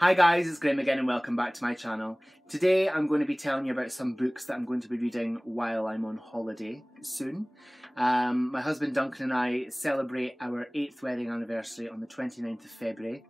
Hi guys, it's Graham again and welcome back to my channel. Today I'm going to be telling you about some books that I'm going to be reading while I'm on holiday soon. Um, my husband Duncan and I celebrate our 8th wedding anniversary on the 29th of February.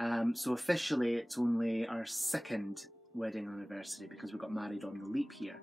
Um, so officially it's only our second wedding anniversary because we got married on the leap year.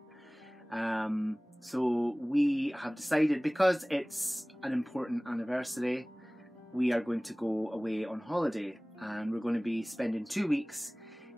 Um, so we have decided because it's an important anniversary we are going to go away on holiday and we're going to be spending two weeks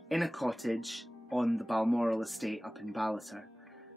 in a cottage on the Balmoral estate up in Ballater.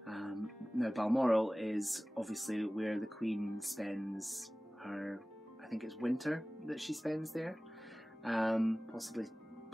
Um, now, Balmoral is obviously where the Queen spends her, I think it's winter that she spends there, um, possibly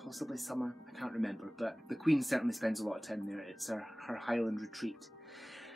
possibly summer, I can't remember, but the Queen certainly spends a lot of time there. It's her, her Highland retreat.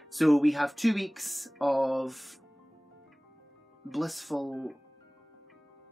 So we have two weeks of blissful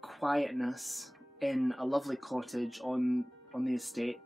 quietness in a lovely cottage on on the estate.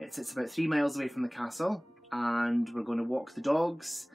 It sits about three miles away from the castle, and we're going to walk the dogs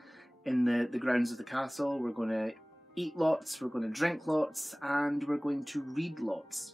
in the, the grounds of the castle. We're going to eat lots, we're going to drink lots, and we're going to read lots.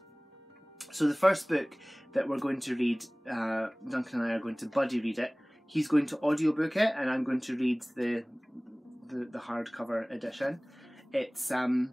So the first book that we're going to read, uh, Duncan and I are going to buddy read it. He's going to audiobook it, and I'm going to read the the, the hardcover edition. It's um,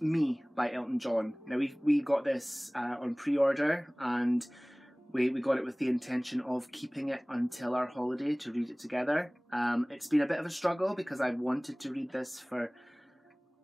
me by Elton John. Now we we got this uh, on pre-order and we, we got it with the intention of keeping it until our holiday to read it together. Um, it's been a bit of a struggle because I've wanted to read this for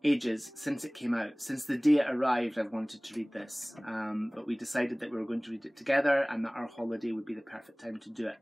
ages since it came out. Since the day it arrived, I've wanted to read this. Um, but we decided that we were going to read it together and that our holiday would be the perfect time to do it.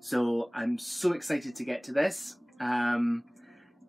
So I'm so excited to get to this. Um,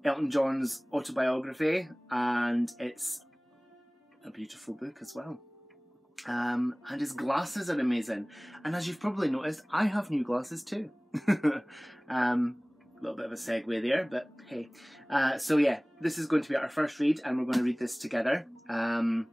Elton John's autobiography, and it's a beautiful book as well. Um, and his glasses are amazing. And as you've probably noticed, I have new glasses too. um, a little bit of a segue there, but hey. Uh, so yeah, this is going to be our first read, and we're going to read this together. Um,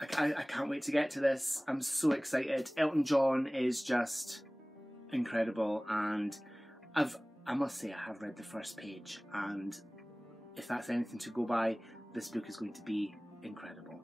I, I, I can't wait to get to this. I'm so excited. Elton John is just incredible, and I've I must say I have read the first page, and if that's anything to go by, this book is going to be incredible.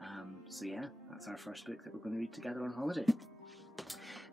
Um, so yeah, that's our first book that we're going to read together on holiday.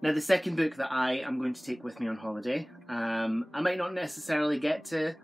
Now the second book that I am going to take with me on holiday, um, I might not necessarily get to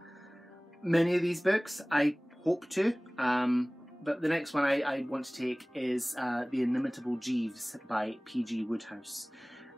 many of these books, I hope to, um, but the next one I, I, want to take is uh, The Inimitable Jeeves by P.G. Wodehouse.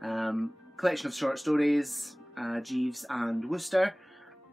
Um, collection of short stories, uh, Jeeves and Wooster,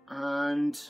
and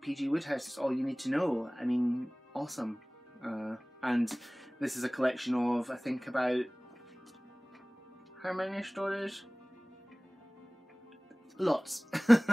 P.G. Wodehouse is all you need to know. I mean, awesome. Uh, and this is a collection of, I think, about how many stories? Lots.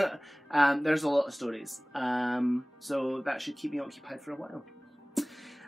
um, there's a lot of stories. Um, so that should keep me occupied for a while.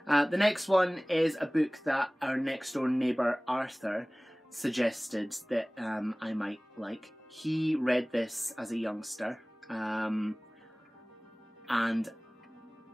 Uh, the next one is a book that our next door neighbour Arthur suggested that um, I might like. He read this as a youngster um, and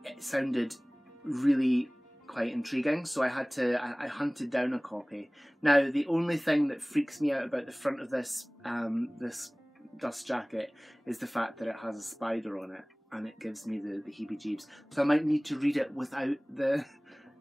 it sounded really quite intriguing, so I had to I, I, hunted down a copy. Now the only thing that freaks me out about the front of this um, this dust jacket is the fact that it has a spider on it, and it gives me the the heebie-jeebies. So I might need to read it without the.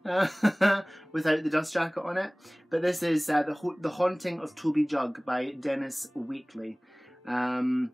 without the dust jacket on it, but this is uh, the the haunting of Toby Jugg by Dennis Wheatley. Um,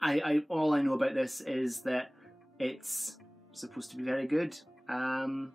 I, I all I know about this is that it's supposed to be very good. Um,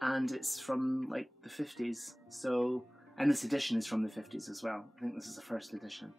and it's from like the 50s. So, and this edition is from the 50s as well. I think this is the first edition.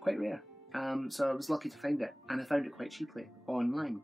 Quite rare. Um, so I was lucky to find it, and I found it quite cheaply online.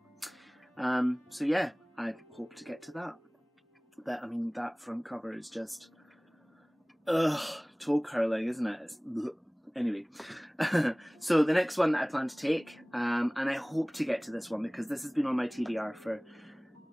Um, so yeah, I hope to get to that. But I mean, that front cover is just, ugh, toe curling, isn't it? Anyway, so the next one that I plan to take, um, and I hope to get to this one because this has been on my TBR for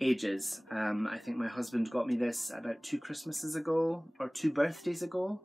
ages. Um, I think my husband got me this about two Christmases ago or two birthdays ago.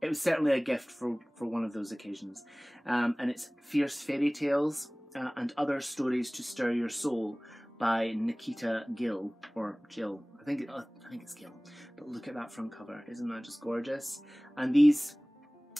It was certainly a gift for, for one of those occasions. Um, and it's Fierce Fairy Tales uh, and Other Stories to Stir Your Soul by Nikita Gill, or Jill. I think, it, uh, I think it's Gill. But look at that front cover. Isn't that just gorgeous? And these,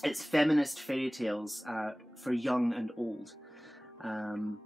it's feminist fairy tales uh, for young and old. Um,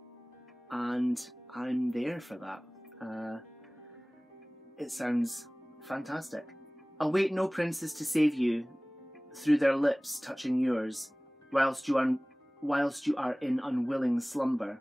and I'm there for that. Uh, it sounds fantastic. Await no princes to save you. through their lips touching yours, whilst you are whilst you are in unwilling slumber.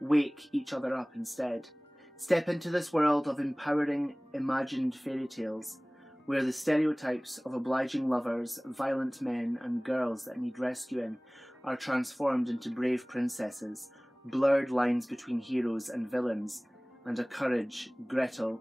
Wake each other up instead. Step into this world of empowering imagined fairy tales, where the stereotypes of obliging lovers, violent men, and girls that need rescuing are transformed into brave princesses, blurred lines between heroes and villains, and a courage, Gretel,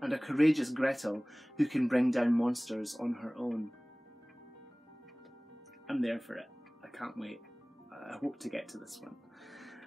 and a courageous Gretel who can bring down monsters on her own. I'm there for it. I can't wait. I hope to get to this one.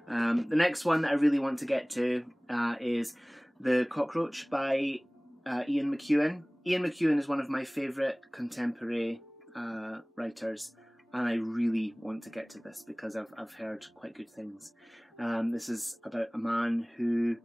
Um, the next one that I really want to get to uh, is The Cockroach by uh, Ian McEwan. Ian McEwan is one of my favourite contemporary uh, writers, and I really want to get to this because I've, I've heard quite good things. Um, this is about a man who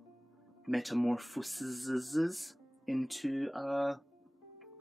metamorphoses into a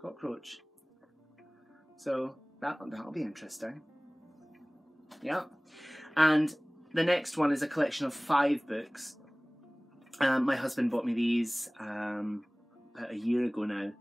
cockroach. So that, that'll be interesting. Yeah. And the next one is a collection of five books. Um, my husband bought me these um, about a year ago now,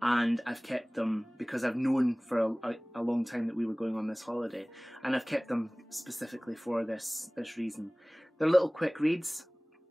and I've kept them because I've known for a, a, a, long time that we were going on this holiday, and I've kept them specifically for this this reason. They're little quick reads.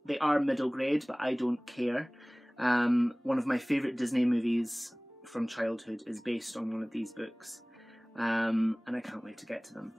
They are middle grade, but I don't care. Um, one of my favourite Disney movies from childhood is based on one of these books, um, and I can't wait to get to them.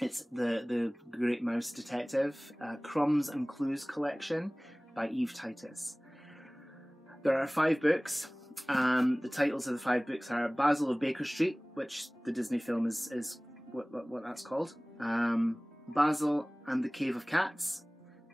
It's the the Great Mouse Detective, uh, Crumbs and Clues collection by Eve Titus. There are five books. Um, the titles of the five books are Basil of Baker Street, which the Disney film is is what what, what that's called. Um, Basil and the Cave of Cats,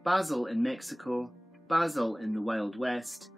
Basil in Mexico, Basil in the Wild West,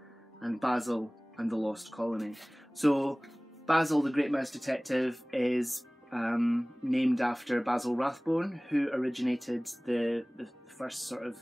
and Basil and the Lost Colony. So, Basil the Great Mouse Detective is um, named after Basil Rathbone, who originated the, the first sort of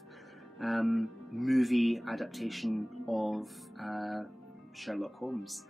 um, movie adaptation of uh, Sherlock Holmes.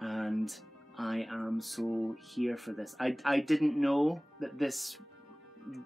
And I am so here for this. I, I didn't know that this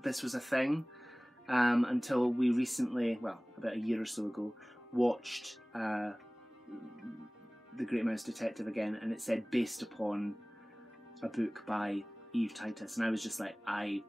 this was a thing um, until we recently, well, about a year or so ago, watched uh, The Great Mouse Detective again, and it said based upon a book by Eve Titus, and I was just like, I,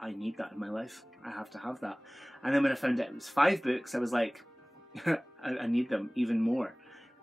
I need that in my life. I have to have that. And then when I found out it was five books, I was like, I, I, need them even more,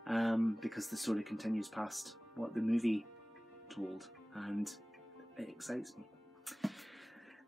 um, because the story continues past what the movie told, and it excites me.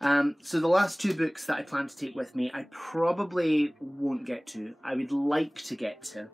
Um, so the last two books that I plan to take with me, I probably won't get to. I would like to get to,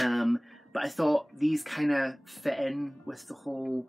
um, but I thought these kind of fit in with the whole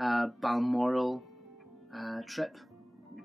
uh, Balmoral uh, trip,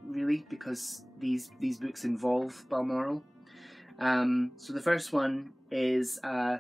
really, because these these books involve Balmoral. Um, so the first one is uh,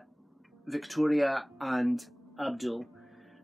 Victoria and Abdul,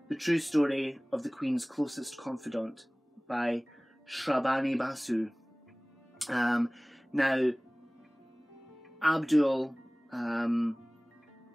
the true story of the Queen's closest confidant, by Shrabani Basu. Um, now, Abdul um,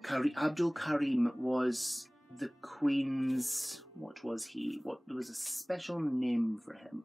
Kari- Abdul Karim was the Queen's. What was he? What there was a special name for him.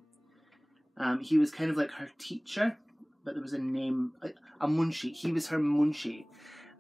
Um, he was kind of like her teacher, but there was a name, a, a munshi. He was her munshi.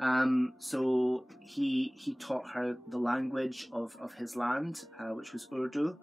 Um, so he he taught her the language of, of his land, uh, which was Urdu,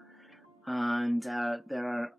and uh, there are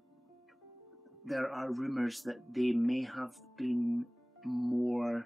there are rumors that they may have been more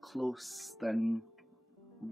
close than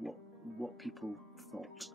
what what people thought.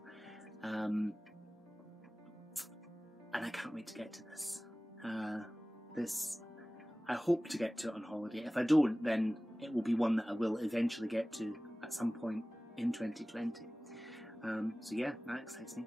Um, and I can't wait to get to this. Uh, this, I hope to get to it on holiday. If I don't, then it will be one that I will eventually get to at some point in 2020. Um, so yeah, that excites me.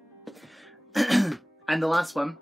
and the last one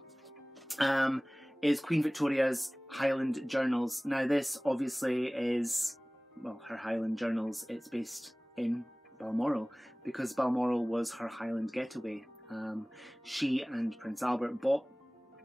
um, is Queen Victoria's Highland Journals. Now, this obviously is, well, her Highland Journals. It's based in Balmoral because Balmoral was her Highland getaway. Um, she and Prince Albert bought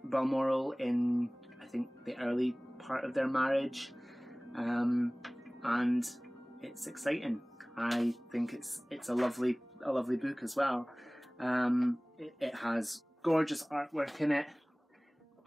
Balmoral in, I think, the early part of their marriage, um, and it's exciting. I think it's it's a lovely a lovely book as well. Um, it, it has gorgeous artwork in it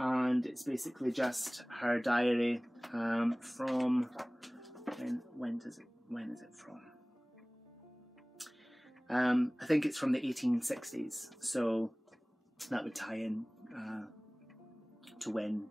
and it's basically just her diary um, from when when does it when is it from? Um, I think it's from the 1860s, so that would tie in uh, to when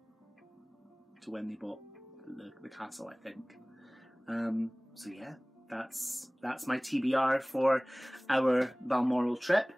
to when they bought the, the castle, I think. Um, so yeah, that's that's my TBR for our Balmoral trip.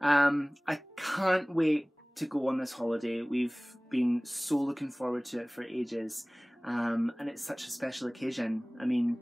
Um, I can't wait to go on this holiday. We've been so looking forward to it for ages, um, and it's such a special occasion. I mean,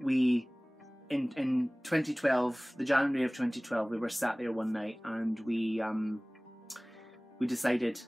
we in in 2012, the January of 2012, we were sat there one night and we um, we decided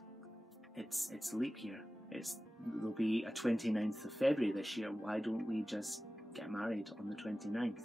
it's it's leap year. It's there'll be a 29th of February this year. Why don't we just get married on the 29th?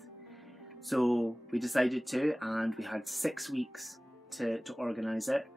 So we decided to, and we had six weeks to, to organise it.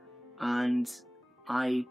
And I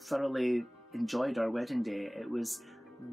thoroughly enjoyed our wedding day. It was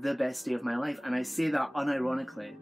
the best day of my life. And I say that unironically.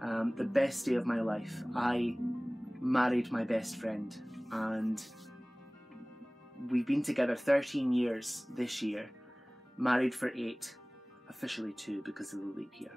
Um, the best day of my life. I married my best friend, and we've been together 13 years this year married for eight, officially two because of the leap year.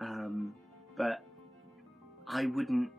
Um, but I wouldn't,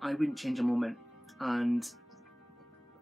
I wouldn't change a moment. And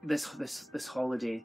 this this this holiday,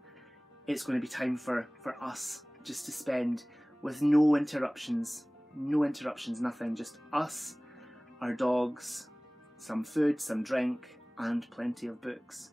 it's going to be time for for us just to spend with no interruptions, no interruptions, nothing, just us, our dogs, some food, some drink, and plenty of books.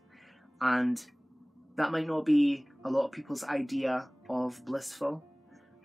And that might not be a lot of people's idea of blissful,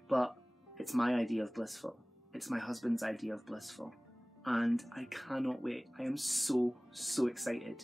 but it's my idea of blissful. It's my husband's idea of blissful. And I cannot wait. I am so, so excited.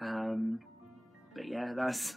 Um, but yeah, that's.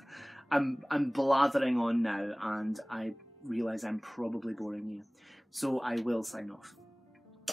I'm, I'm blathering on now, and I realise I'm probably boring you. So I will sign off.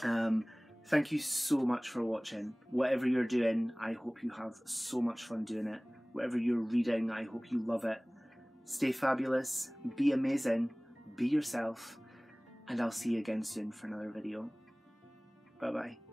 Um, thank you so much for watching. Whatever you're doing, I hope you have so much fun doing it. Whatever you're reading, I hope you love it. Stay fabulous, be amazing, be yourself, and I'll see you again soon for another video. Bye bye.